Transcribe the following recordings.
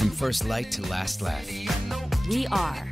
From first light to last laugh. We are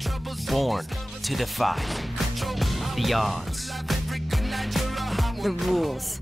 Born to defy the odds. the rules.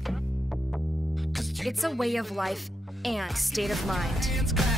It's a way of life and state of mind.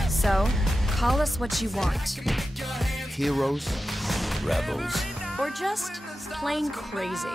So, call us what you want. Heroes, rebels. Or just plain crazy.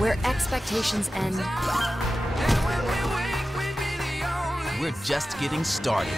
Where expectations end We're just getting started.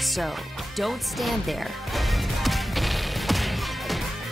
So, don't stand there.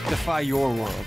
Defy your world.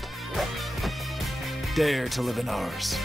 Dare to live in ours.